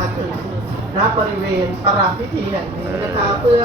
มาถึงณบริเวณประรามพิธีแห่งนี้นะคะเพื่อ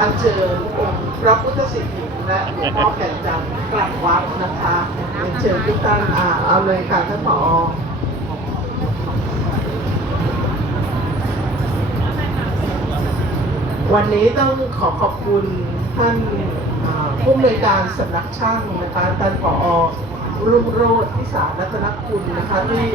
อัญเชิญองค์พระพุทธสิริและหลวงพ่อแก่นจันทร์กลับวัดนะคะเรียนเชิญทุกท่านอ่าเอาเลยค่ะท่านผอวันนี้ต้องขอขอบคุณท่านผู้อำนวยการสำนักช่างนะคะท่านผอ รุ่งโรจน์พิสารรัตนคุณนะคะที่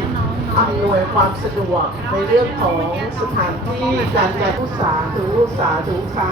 อำนวยความสะดวกในเรื่องของสถานที่การจัดอุตสาหถืออุตสาหถือค่ะ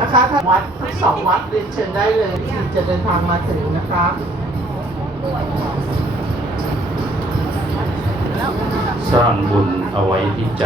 นะคะท่าวัดทั้งสองวัดเรียนเชิญได้เลยที่จะเดินทางมาถึงนะคะสร้างบุญเอาไว้ที่ใจ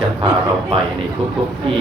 จะพาเราไปในทุกๆที่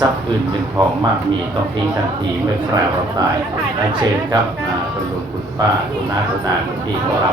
ทรัพย์อื่นเป็นของมากมีต้องทิ้งทันทีเมื่อคราวเราตายอันเชิญครับอ่าคุณลุงคุณป้าคุณน้าคุณนาคุณพี่ของเรา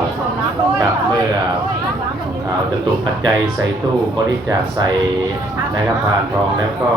กับเมื่อเอาจะตุกปัจจัยใส่ตู้บริจาคใส่นะครับผ่านทองแล้วก็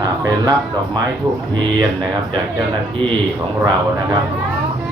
อ่าเป็นรับดอกไม้ทูบเทียนนะครับ จากเจ้าหน้าที่ของเรานะครับ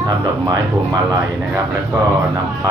ทำดอกไม้พวงมาลัยนะครับ แล้วก็นำไป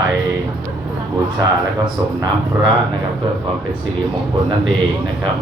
บูชาแล้วก็ส่งน้ำพระนะครับเพื่อความเป็นสิริมงคลนั่นเองนะครับ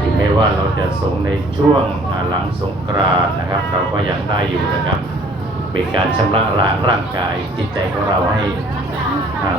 ถึงแม้ว่าเราจะส่งในช่วงหลังสงกรานต์นะครับ เราก็ยังได้อยู่นะครับเป็นการชำระล้างร่างกายจิตใจของเราให้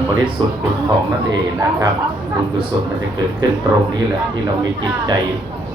บริสุทธิ์ผุดผ่องนั่นเองนะครับบุญกุศลมันจะเกิดขึ้นตรงนี้แหละที่เรามีจิตใจ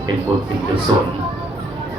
เป็นบุญเป็นกุศล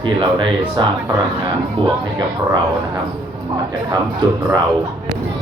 ที่เราได้สร้างพลังงานบวกให้กับเรานะครับมันจะค้ำจุดเรา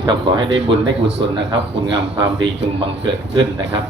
ก็ขอให้ได้บุญได้กุศลนะครับคุณงามความดีจงบังเกิดขึ้นนะครับ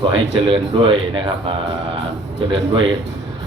ขอให้เจริญด้วยนะครับเจริญด้วย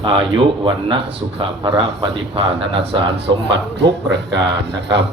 อายุวันนะสุขภระปฏิภาณธนสารสมบัติทุกประการนะครับ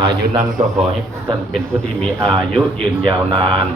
อายุนั้นก็ขอให้ท่านเป็นผู้ที่มีอายุยืนยาวนาน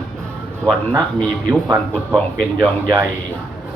วันนะมีผิวพรรณผุดผ่องเป็นยองใหญ่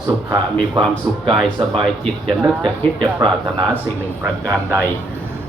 สุขะมีความสุขกายสบายจิตจะนึกจะคิดจะปรารถนาสิ่งหนึ่งประการใด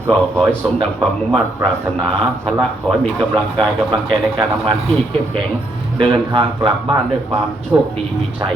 ก็ขอให้สมดังความมุ่งมั่นปรารถนาพละขอให้มีกำลังกายกำลังใจในการทำงานที่เข้มแข็ง เดินทางกลับบ้านด้วยความโชคดีมีชัย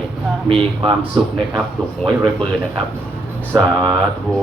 มีความสุขนะครับถูกหวยรวยเบอร์นะครับ สาธุ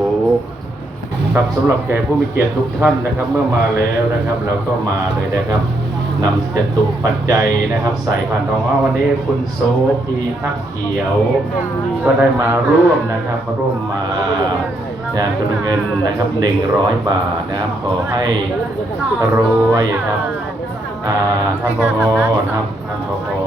ครับสำหรับแขกผู้มีเกียรติทุกท่านนะครับ เมื่อมาแล้วนะครับ เราก็มาเลยนะครับนำจตุปัจจัยนะครับ ใส่ผ่านทองอ้อวันนี้คุณโซพีทักเขียว ก็ได้มาร่วมนะครับมาร่วมมาจานเป็นเงินนะครับ100บาทนะครับขอให้รวยครับอ่าท่านพอนะครับท่านพอ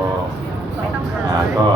อ่าก็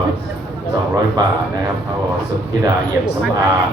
200 บาทนะครับเอสุธิดาเยี่ยมสำอาง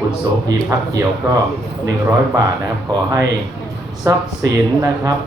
คุณโสพีพักเกี่ยวก็ 100 บาทนะครับ ขอให้ทรัพย์สินนะครับ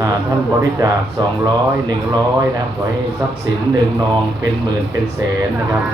อ่าท่านบริจาค 200 100 นะครับ ขอให้ทรัพย์สินหนึ่งนองเป็นหมื่นเป็นแสนนะครับ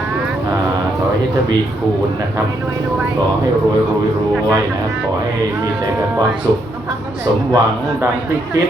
อ่าขอให้ทวีคูณนะครับ ขอให้รวยรวยรวยนะครับ ขอให้มีแต่ความสุข สมหวังดังที่คิด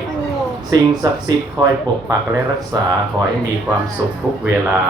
สิ่งศักดิ์สิทธิ์คอยปกปักและรักษาขอให้มีความสุขทุกเวลา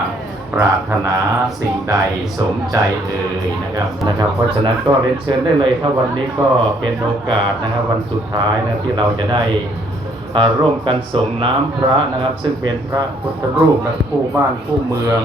ปรารถนาสิ่งใดสมใจเอ่ยนะครับนะครับ เพราะฉะนั้นก็เรียนเชิญได้เลยครับวันนี้ก็เป็นโอกาสนะครับวันสุดท้ายนะที่เราจะได้อาร่วมกันส่งน้ำพระนะครับ ซึ่งเป็นพระพุทธรูปนะคู่บ้านคู่เมือง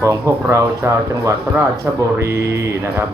ของพวกเราชาวจังหวัดราชบุรีนะครับ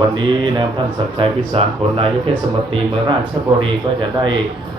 วันนี้นะท่านสักดิ์ชัยพิสารผลนายกเทศมนตรีเมืองราชบุรีก็จะได้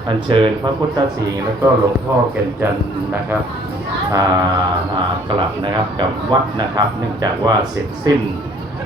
อัญเชิญพระพุทธสิงห์แล้วก็หลวงพ่อแก่นจันนะครับอ่ากลับนะครับกับวัดนะครับ เนื่องจากว่าเสร็จสิ้น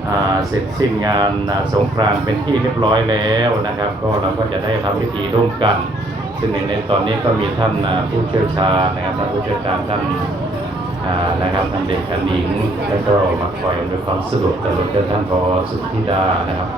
อ่าเสร็จสิ้นงานสงกรานต์เป็นที่เรียบร้อยแล้วนะครับ ก็เราก็จะได้ทำพิธีร่วมกัน ซึ่งในตอนนี้ก็มีท่านผู้เชี่ยวชาญนะครับท่านผู้เชี่ยวชาญท่านอ่านะครับท่านเด็กท่านหญิง แล้วก็มาคอยอำนวยความสะดวกตลอดจนท่านพอสุทธิดานะครับ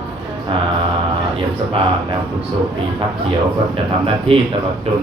เยี่ยมสบายนะครับคุณโซฟีพักเขียวก็จะทำหน้าที่ตลอดจน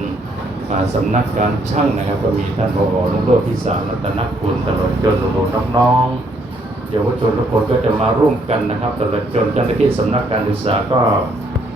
อ่าสำนักการช่างนะครับ ก็มีท่านพอลุงโรจน์พิสารรัตนคุณตลอดจนหนูๆน้องๆเยาวชนทุกคนก็จะมาร่วมกันนะครับ ตลอดจนเจ้าหน้าที่สำนักการศึกษาก็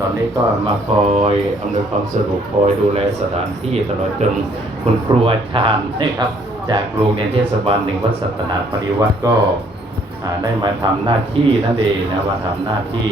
ตอนนี้ก็มาคอยอำนวยความสะดวกคอยดูแลสถานที่ตลอดจนคุณครูอาจารย์นะครับ จากโรงเรียนเทศบาลหนึ่งวัดสัตนาปริวัติก็ได้มาทำหน้าที่นั่นเองนะว่าทำหน้าที่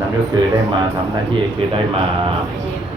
นั่นก็คือได้มาทำหน้าที่คือได้มา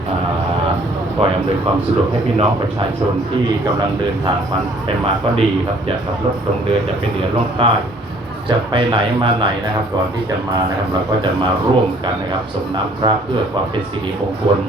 อ่าคอยอำนวยความสะดวกให้พี่น้องประชาชนที่กำลังเดินทางมันไปมาก็ดีครับจะขับรถตรงเดินจะไปเหนือล่องใต้จะไปไหนมาไหนนะครับก่อนที่จะมานะครับ เราก็จะมาร่วมกันนะครับส่งน้ำพระเพื่อความเป็นสิริมงคล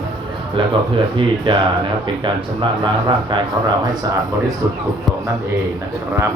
แล้วก็เพื่อที่จะนะครับเป็นการชำระล้างร่างกายของเราให้สะอาดบริสุทธิ์ผุดผ่องนั่นเองนะครับ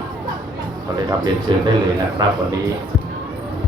ก็เลยรับเรียนเชิญได้เลยนะครับวันนี้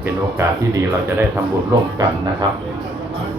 เป็นโอกาสที่ดีเราจะได้ทำบุญร่วมกันนะครับ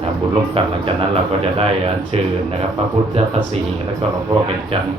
ทำบุญร่วมกันหลังจากนั้นเราก็จะได้อัญเชิญนะครับ พระพุทธพระศรีแล้วก็หลวงพ่อเป็นจันทร์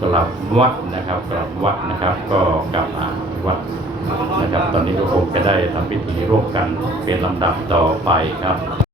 กลับวัดนะครับกลับวัดนะครับ ก็กลับมาวัดนะครับ ตอนนี้ก็คงจะได้ทำพิธีร่วมกันเป็นลำดับต่อไปครับ